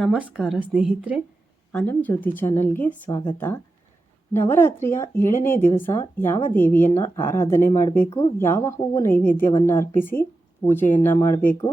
ನಮಸ್ಕಾರ ಸ್ನೇಹಿತರೆ, ಅನಂ ಜ್ಯೋತಿ ಚಾನಲ್ಗೆ ಸ್ವಾಗತ. ನವರಾತ್ರಿಯ ಏಳನೇ ದಿವಸ ಯಾವ ದೇವಿಯನ್ನು ಆರಾಧನೆ ಮಾಡಬೇಕು, ಯಾವ ಹೂವು ನೈವೇದ್ಯವನ್ನು ಅರ್ಪಿಸಿ ಪೂಜೆಯನ್ನು ಮಾಡಬೇಕು,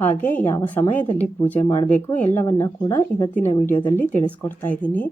ಹಾಗೆ ಯಾವ ಸಮಯದಲ್ಲಿ ಪೂಜೆ ಮಾಡಬೇಕು ಎಲ್ಲವನ್ನು ಕೂಡ ಇವತ್ತಿನ ವಿಡಿಯೋದಲ್ಲಿ ತಿಳಿಸ್ಕೊಡ್ತಾ ಇದ್ದೀನಿ.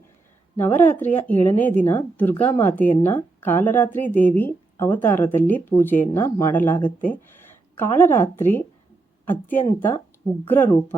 ನವರಾತ್ರಿಯ ಏಳನೇ ದಿನ ದುರ್ಗಾ ಮಾತೆಯನ್ನು ಕಾಲರಾತ್ರಿ ದೇವಿ ಅವತಾರದಲ್ಲಿ ಪೂಜೆಯನ್ನು ಮಾಡಲಾಗುತ್ತೆ. ಕಾಳರಾತ್ರಿ ಅತ್ಯಂತ ಉಗ್ರ ರೂಪ.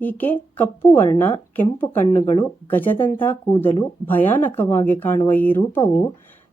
ಈಕೆ ಕಪ್ಪು ವರ್ಣ, ಕೆಂಪು ಕಣ್ಣುಗಳು ಗಜದಂಥ ಕೂದಲು ಭಯಾನಕವಾಗಿ ಕಾಣುವ ಈ ರೂಪವು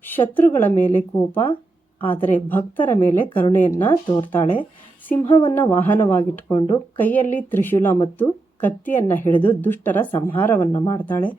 ಶತ್ರುಗಳ ಮೇಲೆ ಕೋಪ, ಆದರೆ ಭಕ್ತರ ಮೇಲೆ ಕರುಣೆಯನ್ನು ತೋರ್ತಾಳೆ. ಸಿಂಹವನ್ನು ವಾಹನವಾಗಿಟ್ಕೊಂಡು ಕೈಯಲ್ಲಿ ತ್ರಿಶೂಲ ಮತ್ತು ಕತ್ತಿಯನ್ನು ಹಿಡಿದು ದುಷ್ಟರ ಸಂಹಾರವನ್ನು ಮಾಡ್ತಾಳೆ.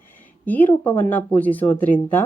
ಈ ರೂಪವನ್ನು ಪೂಜಿಸೋದ್ರಿಂದ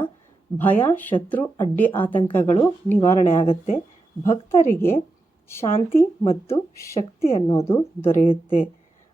ಭಯ, ಶತ್ರು, ಅಡ್ಡಿ ಆತಂಕಗಳು ನಿವಾರಣೆ ಆಗುತ್ತೆ. ಭಕ್ತರಿಗೆ ಶಾಂತಿ ಮತ್ತು ಶಕ್ತಿ ಅನ್ನೋದು ದೊರೆಯುತ್ತೆ.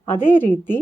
ಅದೇ ರೀತಿ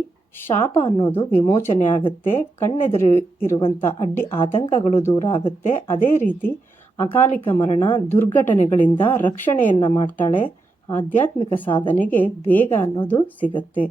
ಶಾಪ ಅನ್ನೋದು ವಿಮೋಚನೆ ಆಗುತ್ತೆ, ಕಣ್ಣೆದುರು ಇರುವಂಥ ಅಡ್ಡಿ ಆತಂಕಗಳು ದೂರ ಆಗುತ್ತೆ. ಅದೇ ರೀತಿ ಅಕಾಲಿಕ ಮರಣ ದುರ್ಘಟನೆಗಳಿಂದ ರಕ್ಷಣೆಯನ್ನು ಮಾಡ್ತಾಳೆ. ಆಧ್ಯಾತ್ಮಿಕ ಸಾಧನೆಗೆ ವೇಗ ಅನ್ನೋದು ಸಿಗುತ್ತೆ.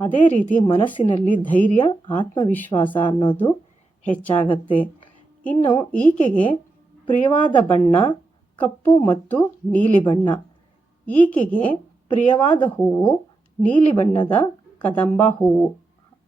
ಅದೇ ರೀತಿ ಮನಸ್ಸಿನಲ್ಲಿ ಧೈರ್ಯ, ಆತ್ಮವಿಶ್ವಾಸ ಅನ್ನೋದು ಹೆಚ್ಚಾಗತ್ತೆ. ಇನ್ನು ಈಕೆಗೆ ಪ್ರಿಯವಾದ ಬಣ್ಣ, ಕಪ್ಪು ಮತ್ತು ನೀಲಿ ಬಣ್ಣ. ಈಕೆಗೆ ಪ್ರಿಯವಾದ ಹೂವು ನೀಲಿ ಬಣ್ಣದ ಕದಂಬ ಹೂವು.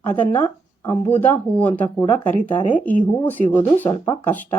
ಅದನ್ನು ಅಂಬುದ ಹೂವು ಅಂತ ಕೂಡ ಕರೀತಾರೆ. ಈ ಹೂವು ಸಿಗೋದು ಸ್ವಲ್ಪ ಕಷ್ಟ.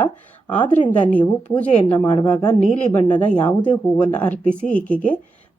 ಆದ್ದರಿಂದ ನೀವು ಪೂಜೆಯನ್ನು ಮಾಡುವಾಗ ನೀಲಿ ಬಣ್ಣದ ಯಾವುದೇ ಹೂವನ್ನು ಅರ್ಪಿಸಿ ಈಕೆಗೆ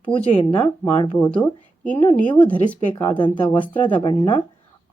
ಪೂಜೆಯನ್ನು ಮಾಡ್ಬೋದು. ಇನ್ನು ನೀವು ಧರಿಸಬೇಕಾದಂಥ ವಸ್ತ್ರದ ಬಣ್ಣ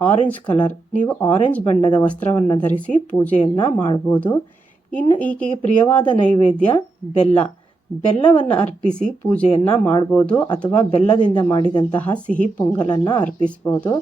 ಆರೆಂಜ್ ಕಲರ್ ನೀವು ಆರೆಂಜ್ ಬಣ್ಣದ ವಸ್ತ್ರವನ್ನು ಧರಿಸಿ ಪೂಜೆಯನ್ನು ಮಾಡ್ಬೋದು. ಇನ್ನು ಈಕೆಗೆ ಪ್ರಿಯವಾದ ನೈವೇದ್ಯ ಬೆಲ್ಲ. ಬೆಲ್ಲವನ್ನು ಅರ್ಪಿಸಿ ಪೂಜೆಯನ್ನು ಮಾಡ್ಬೋದು ಅಥವಾ ಬೆಲ್ಲದಿಂದ ಮಾಡಿದಂತಹ ಸಿಹಿ ಪೊಂಗಲನ್ನು ಅರ್ಪಿಸ್ಬೋದು.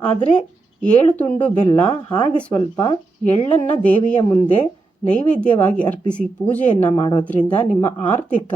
ಆದರೆ ಏಳು ತುಂಡು ಬೆಲ್ಲ, ಹಾಗೆ ಸ್ವಲ್ಪ ಎಳ್ಳನ್ನು ದೇವಿಯ ಮುಂದೆ ನೈವೇದ್ಯವಾಗಿ ಅರ್ಪಿಸಿ ಪೂಜೆಯನ್ನು ಮಾಡೋದ್ರಿಂದ ನಿಮ್ಮ ಆರ್ಥಿಕ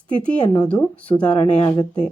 ಸ್ಥಿತಿ ಅನ್ನೋದು ಸುಧಾರಣೆಯಾಗುತ್ತೆ.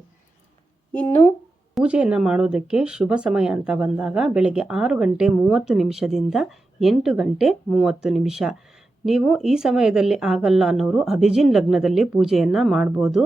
ಇನ್ನು ಪೂಜೆಯನ್ನು ಮಾಡೋದಕ್ಕೆ ಶುಭ ಸಮಯ ಅಂತ ಬಂದಾಗ ಬೆಳಗ್ಗೆ ಆರು ಗಂಟೆ ಮೂವತ್ತು ನಿಮಿಷದಿಂದ ಎಂಟು ಗಂಟೆ ಮೂವತ್ತು ನಿಮಿಷ. ನೀವು ಈ ಸಮಯದಲ್ಲಿ ಆಗಲ್ಲ ಅನ್ನೋರು ಅಭಿಜಿನ್ ಲಗ್ನದಲ್ಲಿ ಪೂಜೆಯನ್ನು ಮಾಡ್ಬೋದು.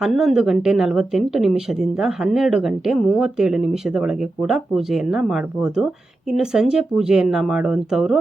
ಹನ್ನೊಂದು ಗಂಟೆ ನಲವತ್ತೆಂಟು ನಿಮಿಷದಿಂದ ಹನ್ನೆರಡು ಗಂಟೆ ಮೂವತ್ತೇಳು ನಿಮಿಷದ ಒಳಗೆ ಕೂಡ ಪೂಜೆಯನ್ನು ಮಾಡ್ಬೋದು. ಇನ್ನು ಸಂಜೆ ಪೂಜೆಯನ್ನು ಮಾಡುವಂಥವರು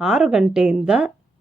ಆರು ಗಂಟೆಯಿಂದ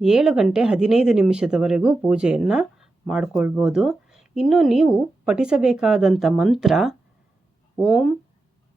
ಏಳು ಗಂಟೆ ಹದಿನೈದು ನಿಮಿಷದವರೆಗೂ ಪೂಜೆಯನ್ನು ಮಾಡಿಕೊಳ್ಬೋದು. ಇನ್ನು ನೀವು ಪಠಿಸಬೇಕಾದಂಥ ಮಂತ್ರ, ಓಂ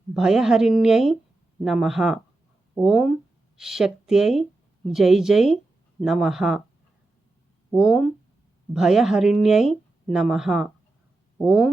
ಭಯಹರಿಣ್ಯೈ ನಮಃ, ಓಂ ಶಕ್ತಿಯೈ ಜೈ ಜೈ ನಮಃ. ಓಂ ಭಯಹರಿಣ್ಯೈ ನಮಃ. ಓಂ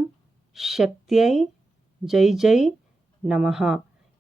ಶಕ್ತಿಯೈ ಜೈ ಜೈ ನಮಃ.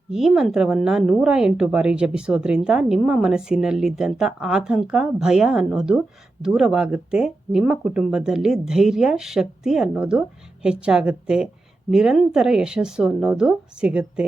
ಈ ಮಂತ್ರವನ್ನು ನೂರ ಎಂಟು ಬಾರಿ ಜಪಿಸೋದ್ರಿಂದ ನಿಮ್ಮ ಮನಸ್ಸಿನಲ್ಲಿದ್ದಂಥ ಆತಂಕ, ಭಯ ಅನ್ನೋದು ದೂರವಾಗುತ್ತೆ. ನಿಮ್ಮ ಕುಟುಂಬದಲ್ಲಿ ಧೈರ್ಯ, ಶಕ್ತಿ ಅನ್ನೋದು ಹೆಚ್ಚಾಗುತ್ತೆ. ನಿರಂತರ ಯಶಸ್ಸು ಅನ್ನೋದು ಸಿಗುತ್ತೆ.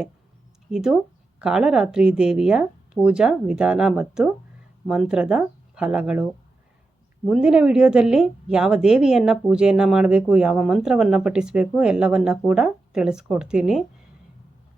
ಇದು ಕಾಳರಾತ್ರಿ ದೇವಿಯ ಪೂಜಾ ವಿಧಾನ ಮತ್ತು ಮಂತ್ರದ ಫಲಗಳು. ಮುಂದಿನ ವಿಡಿಯೋದಲ್ಲಿ ಯಾವ ದೇವಿಯನ್ನು ಪೂಜೆಯನ್ನು ಮಾಡಬೇಕು, ಯಾವ ಮಂತ್ರವನ್ನು ಪಠಿಸಬೇಕು ಎಲ್ಲವನ್ನು ಕೂಡ ತಿಳಿಸ್ಕೊಡ್ತೀನಿ.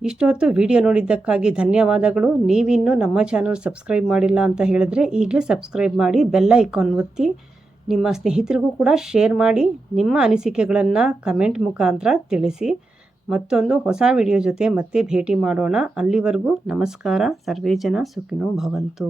ಇಷ್ಟೊತ್ತು ವಿಡಿಯೋ ನೋಡಿದ್ದಕ್ಕಾಗಿ ಧನ್ಯವಾದಗಳು. ನೀವಿನ್ನೂ ನಮ್ಮ ಚಾನಲ್ ಸಬ್ಸ್ಕ್ರೈಬ್ ಮಾಡಿಲ್ಲ ಅಂತ ಹೇಳಿದ್ರೆ ಈಗಲೇ ಸಬ್ಸ್ಕ್ರೈಬ್ ಮಾಡಿ ಬೆಲ್ಲ ಐಕಾನ್ ಒತ್ತಿ, ನಿಮ್ಮ ಸ್ನೇಹಿತರಿಗೂ ಕೂಡ ಶೇರ್ ಮಾಡಿ, ನಿಮ್ಮ ಅನಿಸಿಕೆಗಳನ್ನು ಕಮೆಂಟ್ ಮುಖಾಂತರ ತಿಳಿಸಿ. ಮತ್ತೊಂದು ಹೊಸ ವಿಡಿಯೋ ಜೊತೆ ಮತ್ತೆ ಭೇಟಿ ಮಾಡೋಣ. ಅಲ್ಲಿವರೆಗೂ ನಮಸ್ಕಾರ. ಸರ್ವೇ ಜನ ಸುಖಿನೋ ಭವಂತು.